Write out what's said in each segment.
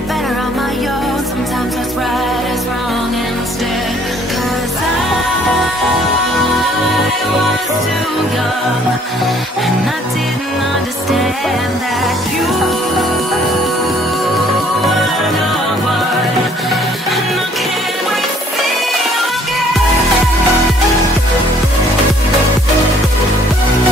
better on my own. Sometimes what's right is wrong instead. I was too young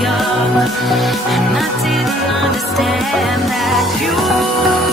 Young and I didn't understand that you were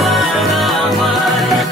the one.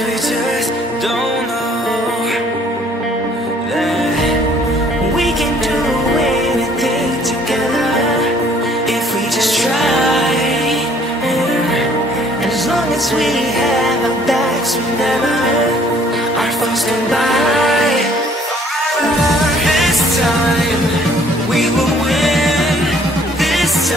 Cause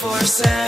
join forces.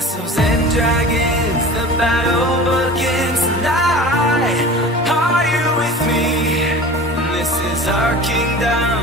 Castles and dragons, the battle begins tonight. Are you with me? This is our kingdom.